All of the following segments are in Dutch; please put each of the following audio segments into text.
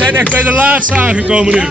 zijn echt bij de laatste aangekomen nu.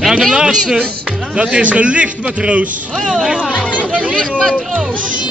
Nou, de laatste, dat is de lichtmatroos. Oh, de lichtmatroos.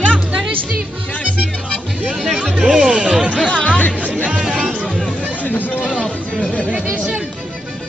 Ja, daar is die. Oh, Ja. Dit is hem.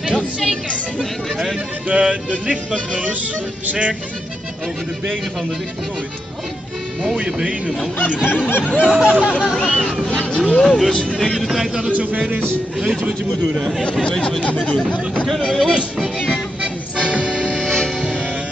Weet het zeker. en de, de lichtmatroos zegt over de benen van de lichtmatroos. Mooie benen, mooie benen. Dus tegen de tijd dat het zover is, weet je wat je moet doen, hè? Weet je wat je moet doen. Kunnen we, jongens?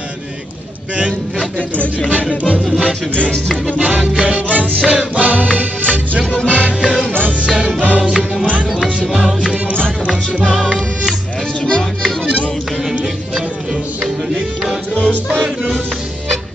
En ik ben het toetje met een geweest. Ze kon maken wat ze wou. Ze kon maken wat ze wou. Ze kon maken wat ze wou. Ze kon maken wat ze wou. En ze maakte van morgen een lichtmatroos. Een lichtmatroos pardoes.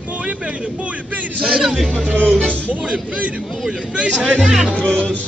Mooie benen, mooie benen. Zij de lichtmatroos. Mooie benen, mooie benen. Zij de lichtmatroos.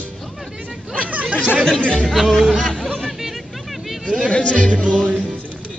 Zij de lichtmatroos. Kom maar binnen, kom maar binnen. Leg het in de kooi.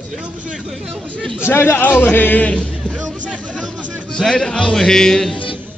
Heel voorzichtig, heel voorzichtig. Zij de oude heer. Heel voorzichtig, heel voorzichtig. Zij de oude heer.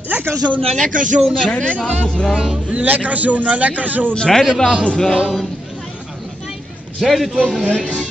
Lekker zonen, lekker zonen. Zij de wafelvrouw. Lekker zonen, lekker zonen. Zij de wafelvrouw. Zij de toverheks.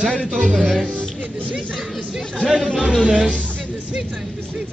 Zij de toverheks. Zij de barones.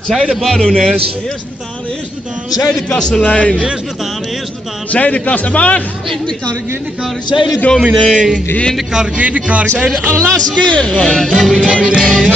Zij de barones. Eerst betalen, eerst betalen. Zij de kastelein. Eerst betalen, eerst betalen. Zij de kast... Waar? In de kark, in de kark. Zij de dominee. In de kark, in de kark. Zij de allerlaatste keer. Dominee.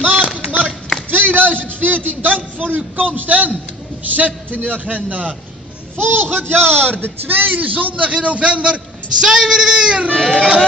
Maartenmarkt 2014. Dank voor uw komst en zet in de agenda. Volgend jaar, de tweede zondag in november, zijn we er weer!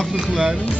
achtergeluiden